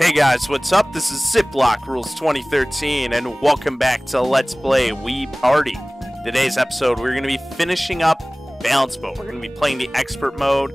Hey guys, what's up? This is Ziploc Rules 2013, and welcome back to Let's Play Wii Party. Today's episode, we're going to be finishing up Balance Boat. We're going to be playing the Expert Mode.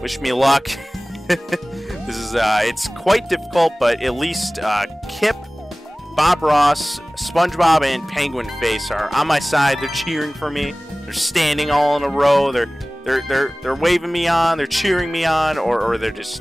Wish me luck. this is, uh, it's quite difficult, but at least, uh, Kip, Bob Ross, SpongeBob, and Penguin Face are on my side. They're cheering for me. They're standing all in a row. They're, they're, they're, they're waving me on. They're cheering me on, or, or they're just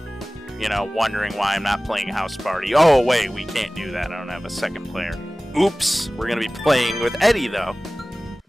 you know, wondering why I'm not playing House Party. Oh, wait, we can't do that. I don't have a second player. Oops. We're going to be playing with Eddie, though.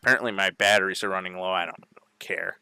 Apparently my batteries are running low. I don't really care.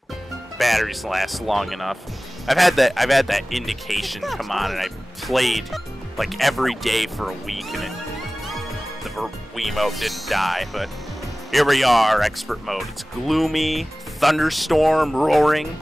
Batteries last long enough. I've had that I've had that indication come on and I played like every day for a week and it the Wiimote didn't die, but here we are, expert mode. It's gloomy, thunderstorm roaring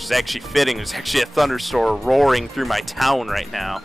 which is actually fitting. There's actually a thunderstorm roaring through my town right now.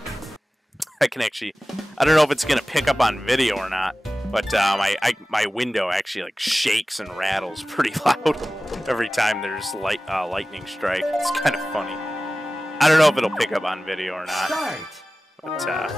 I can actually, I don't know if it's gonna pick up on video or not, but uh, my I, my window actually like shakes and rattles pretty loud every time there's light uh, lightning strike. It's kind of funny. I don't know if it'll pick up on video or not. But uh,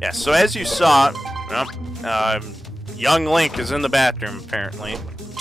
yeah, so as you saw, um, young Link is in the bathroom apparently.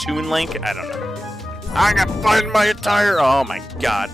Toon Link, I don't know. I gotta find my attire. Oh my god.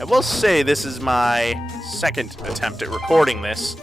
I will say this is my second attempt at recording this.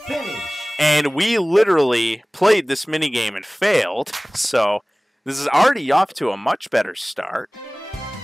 And we literally played this minigame and failed. So this is already off to a much better start.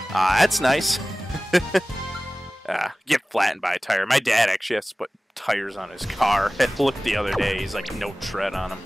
Uh, that's nice. uh, get flattened by a tire. My dad actually has to put tires on his car. I looked the other day. He's like no tread on them.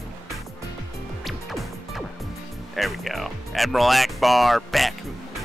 There we go. Admiral Ackbar, back,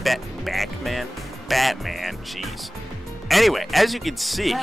back, Batman, Batman. Jeez. Anyway, as you can see,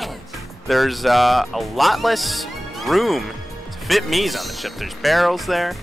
there's uh, a lot less room to fit Mii's on the ship. There's barrels there,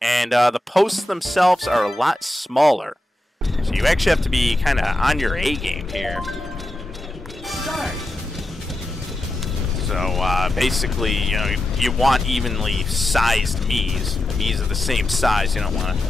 and uh, the posts themselves are a lot smaller. So you actually have to be kind of on your A game here. So uh, basically, you know, you want evenly sized Mii's. Mii's are the same size. You don't want to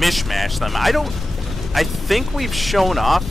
mishmash them. I don't. I think we've shown off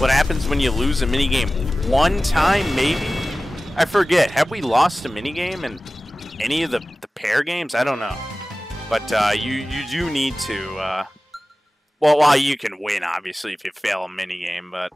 what happens when you lose a minigame one time, maybe. I forget. Have we lost a minigame in any of the the pair games? I don't know. But uh, you you do need to. Uh, well, well, you can win obviously if you fail a minigame, but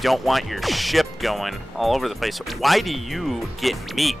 don't want your ship going all over the place. Why do you get me?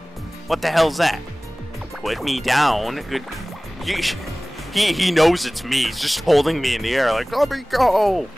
What the hell's that? Put me down. Good. He, he knows it's me. He's just holding me in the air like, let me go.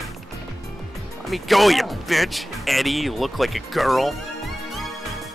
Let me go, you bitch. Eddie, you look like a girl.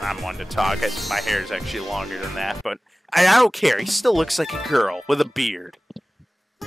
I'm one to talk. My hair is actually longer than that, but I, I don't care. He still looks like a girl with a beard.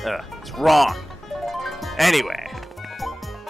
Ugh, it's wrong. Anyway,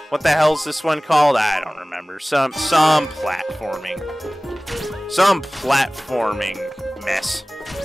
what the hell's this one called? I don't remember. Some some platforming. Some platforming mess.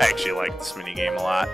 I actually like this mini game a lot.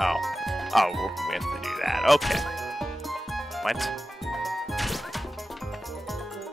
Oh. Oh, we have to do that. Okay. What?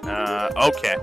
Uh, okay.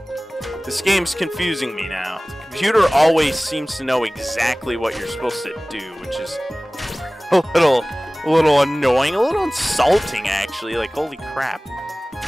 This game's confusing me now. The computer always seems to know exactly what you're supposed to do, which is a little a little annoying, a little insulting, actually. Like, holy crap.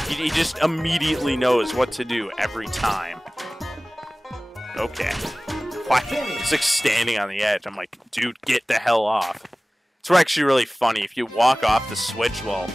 He, he just immediately knows what to do every time. Okay. Why? It's like standing on the edge. I'm like, dude, get the hell off. It's actually really funny. If you walk off the switch while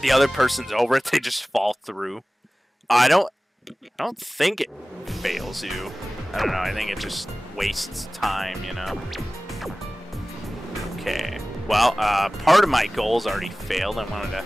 the other person's over it, they just fall through. I don't I don't think it fails you. I don't know. I think it just wastes time, you know. Okay. Well, uh, part of my goals already failed. I wanted to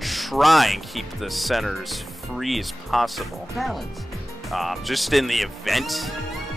try and keep the centers free as possible. Balance. Um, just in the event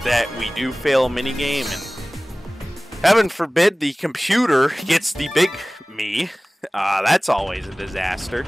that we do fail a minigame and heaven forbid the computer gets the big Mii. Uh, that's always a disaster.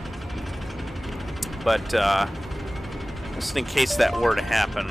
But uh, just in case that were to happen,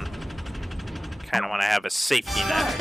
kind of want to have a safety net.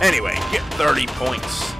Anyway, get 30 points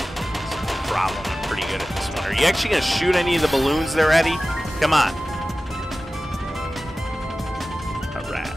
problem. I'm pretty good at this one. Are you actually going to shoot any of the balloons there, Eddie? Come on. Alright.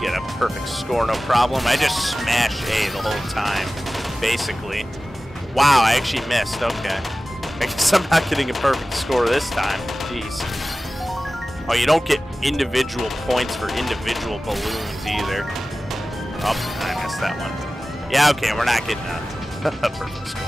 Get a perfect score, no problem. I just smashed A the whole time, basically. Wow, I actually missed. Okay. I guess I'm not getting a perfect score this time. Jeez. Oh, you don't get individual points for individual balloons either. Oh, I missed that one. Yeah, okay, we're not getting a perfect score.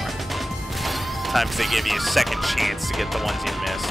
Times they give you a second chance to get the ones you missed.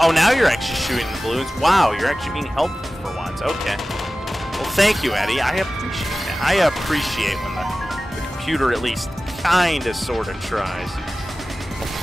Oh, now you're actually shooting the balloons. Wow, you're actually being helpful for once. Okay. Well, thank you, Eddie. I appreciate that. I appreciate when the, the computer at least kind of sort of tries.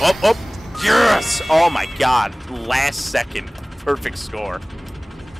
Oh, oh, oh, yes! Oh my god. Last second. Perfect score.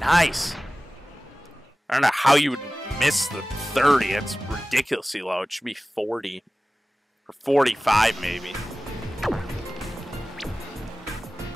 Nice. I don't know how you would miss the 30. It's ridiculously low. It should be 40. Or 45, maybe.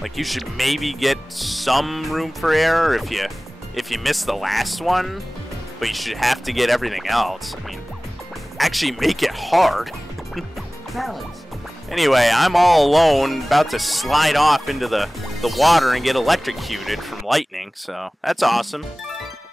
Like, you should maybe get some room for error if you if you miss the last one. But you should have to get everything else. I mean, actually make it hard. Balance. Anyway, I'm all alone, about to slide off into the, the water and get electrocuted from lightning, so that's awesome.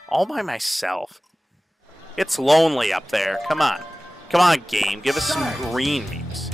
All by myself. It's lonely up there. Come on. Come on, game. Give us some green memes.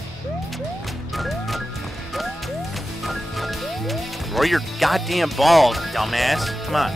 Throw your goddamn ball, dumbass. Come on.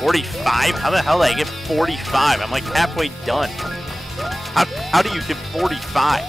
45? How the hell did I get 45? I'm like halfway done. How, how do you get 45?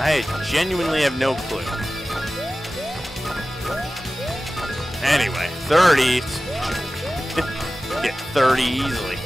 I genuinely have no clue. Anyway, 30. Get 30 easily.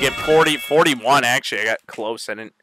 Get 40, 41 actually. I got close. I didn't,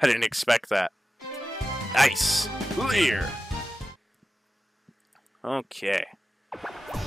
I didn't expect that. Nice. Clear. Okay.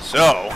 So,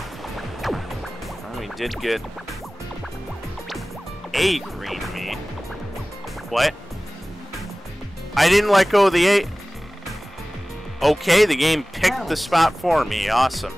we did get a green Mii. What? I didn't let go of the eight. Okay, the game picked the spot for me. Awesome.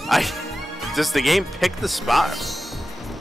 I does the game pick the spot?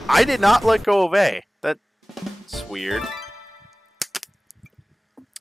I did not let go of A. That's weird.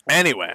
Anyway,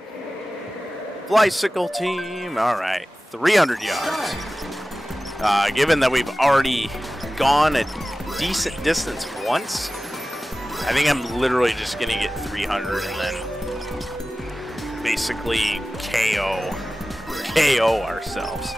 Flysicle team. All right, 300 yards. Uh, given that we've already gone a decent distance once, I think I'm literally just going to get 300 and then basically KO, KO ourselves.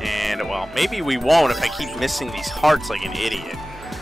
And, well, maybe we won't if I keep missing these hearts like an idiot.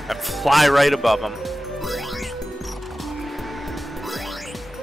I fly right above them.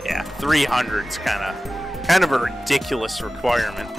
Yeah, 300's kind of kind of a ridiculous requirement.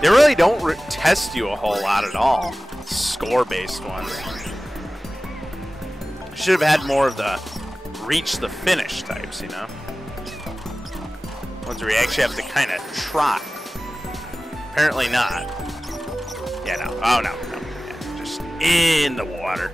They really don't test you a whole lot at all. Score-based ones. Should have had more of the reach the finish types, you know? Ones where you actually have to kind of trot. Apparently not. Yeah, no. Oh, no. no. Yeah, just in the water.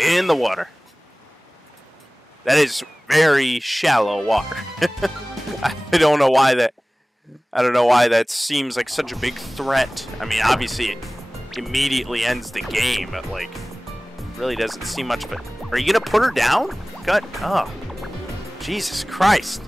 In the water. That is very shallow water. I don't know why that... I don't know why that seems like such a big threat. I mean, obviously it immediately ends the game, but like, really doesn't seem much. But are you gonna put her down? God, oh, Jesus Christ!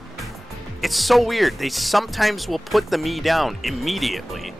It's so weird. They sometimes will put the Mii down immediately.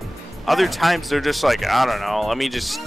Other times they're just like, I don't know. Let me just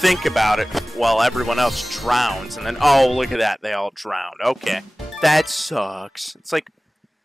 think about it while everyone else drowns, and then oh, look at that, they all drowned. Okay, that sucks. It's like,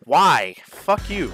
why? Fuck you.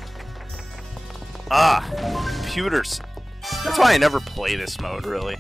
Ah, computers. That's why I never play this mode, really.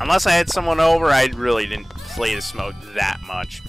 Unless I had someone over, I really didn't play this mode that much.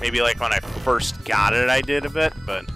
Maybe like when I first got it, I did a bit, but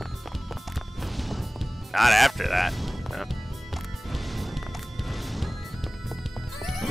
not after that.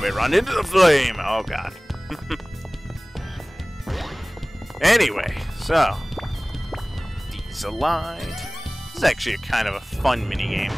We run into the flame! Oh god. anyway, so these aligned. This is actually a kind of a fun minigame.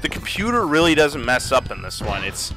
The computer really doesn't mess up in this one. It's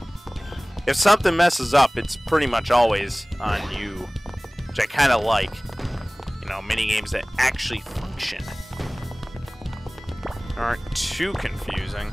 if something messes up, it's pretty much always on you, which I kind of like. You know, mini games that actually function aren't too confusing.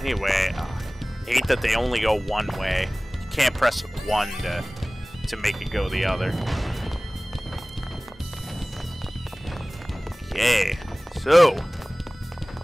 Anyway, uh, hate that they only go one way. You can't press one to to make it go the other. Okay, so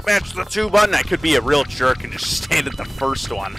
match the two button. I could be a real jerk and just stand at the first one.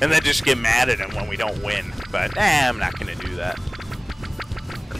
And then just get mad at him when we don't win. But, eh, I'm not going to do that.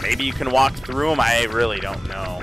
Maybe you can walk through them. I really don't know.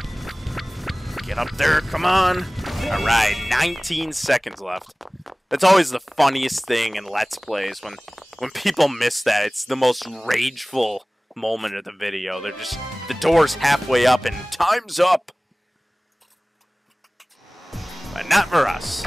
Get up there, come on. All right, 19 seconds left. That's always the funniest thing in Let's Plays when when people miss that. It's the most rageful moment of the video. They're just the door's halfway up and time's up. But not for us.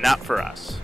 Not for us.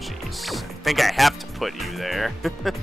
Jeez. I think I have to put you there.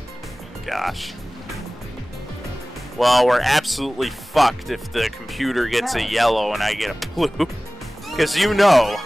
Gosh. Well, we're absolutely fucked if the computer gets a yellow and I get a blue. Because you know,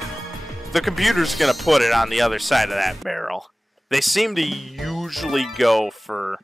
the computer's going to put it on the other side of that barrel. They seem to usually go for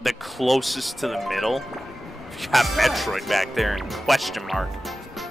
the closest to the middle. You got Metroid back there in question mark.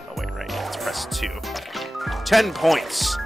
Oh, wait, right. Let's press 2. 10 points.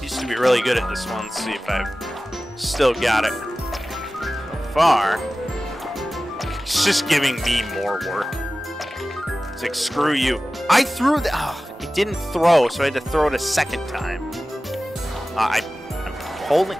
Used to be really good at this one. Let's see if I've still got it. So far, it's just giving me more work. Like, screw you. I threw the... Oh, it didn't throw, so I had to throw it a second time. Uh, I, I'm holding...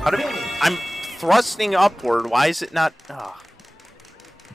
How do we... I'm thrusting upward. Why is it not... Oh.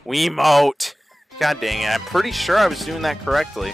Wiimote. God dang it. I'm pretty sure I was doing that correctly.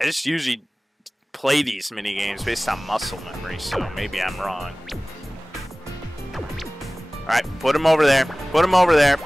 I just usually play these mini games based on muscle memory, so maybe I'm wrong. Alright, put him over there. Put him over there.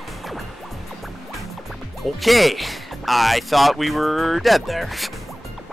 Okay. I thought we were dead there.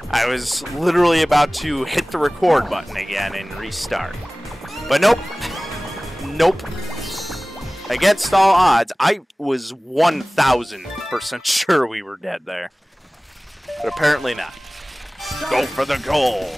I was literally about to hit the record button again and restart. But nope. Nope. Against all odds, I was 1,000% sure we were dead there. But apparently not. Go for the goal.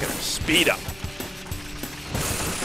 Gonna speed up.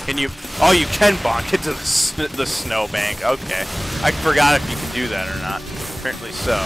Can you... Oh, you can bonk into the, the snowbank. Okay. I forgot if you can do that or not. Apparently so.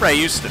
remember I used to...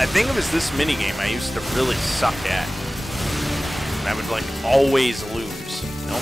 I think it was this minigame I used to really suck at. I would, like, always lose. Nope.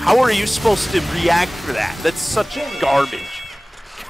How are you supposed to react for that? That's such garbage.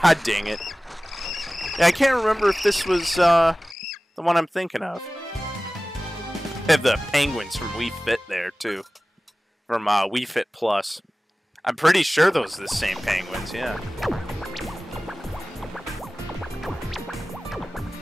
God dang it. Yeah, I can't remember if this was, uh, the one I'm thinking of. have the penguins from Wii Fit there, too. From, uh, Wii Fit Plus. I'm pretty sure those are the same penguins, yeah.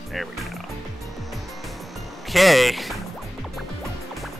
There we go. Okay.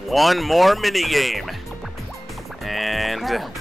One more minigame. And...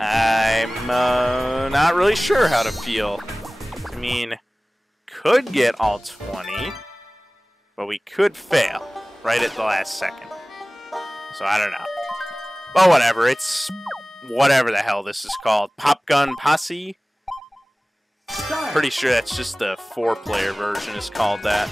I'm uh, not really sure how to feel. I mean, could get all 20, but we could fail right at the last second. So I don't know. But whatever, it's whatever the hell this is called. Pop Gun Posse? Pretty sure that's just the four-player version is called that.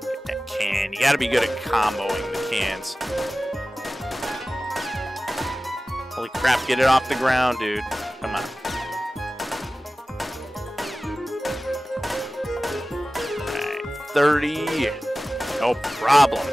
Get that can. You gotta be good at comboing the cans. Holy crap, get it off the ground, dude. Come on. 30. No problem.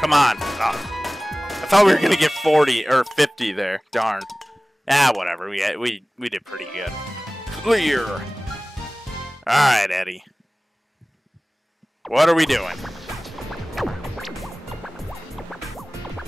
Come on. Oh. I thought we were going to get 40 or 50 there. Darn. Ah, whatever. We we we did pretty good. Clear. All right, Eddie. What are we doing?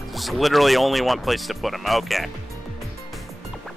There's literally only one place to put him. Okay.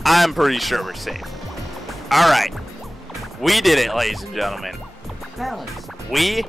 I'm pretty sure we're safe. All right. We did it, ladies and gentlemen. We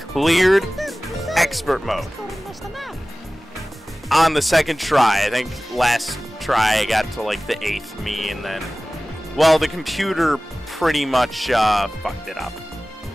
cleared expert mode. On the second try. I think last try I got to like the eighth Mii and then... Well, the computer pretty much uh, fucked it up.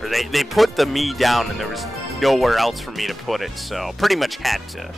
Or they, they put the Mii down and there was nowhere else for me to put it, so pretty much had to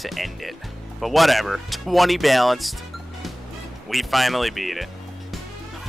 to end it. But whatever. 20 balanced. We finally beat it.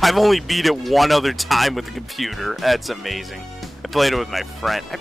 I've only beat it one other time with the computer. That's amazing. I played it with my friend. I,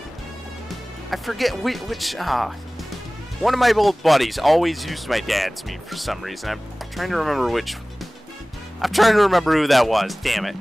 I forget which, which ah. One of my old buddies always used my dad's Mii for some reason. I'm trying to remember which. I'm trying to remember who that was. Damn it.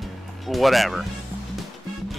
Whatever.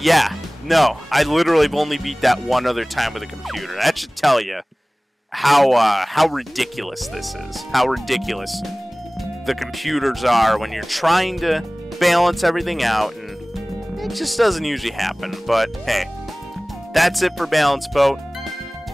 Yeah. No. I literally only beat that one other time with a computer. That should tell you how uh, how ridiculous this is. How ridiculous the computers are when you're trying to balance everything out, and it just doesn't usually happen. But hey, that's it for Balance Boat.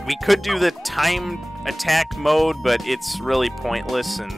we could do the time attack mode, but it's really pointless and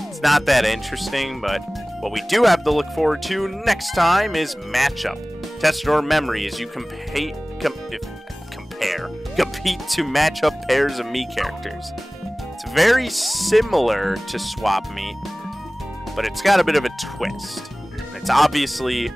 it's not that interesting. But what we do have to look forward to next time is matchup. Test your memory as you compare, com if, compare, compete to match up pairs of Mii characters. It's very similar to Swap Meet, but it's got a bit of a twist. It's obviously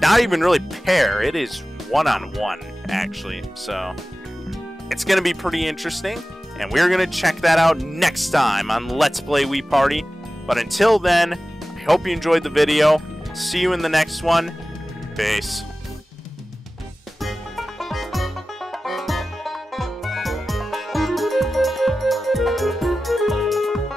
not even really pair, it is one on one, actually. So it's going to be pretty interesting, and we're going to check that out next time on Let's Play Wii Party. But until then, I hope you enjoyed the video. See you in the next one. Peace.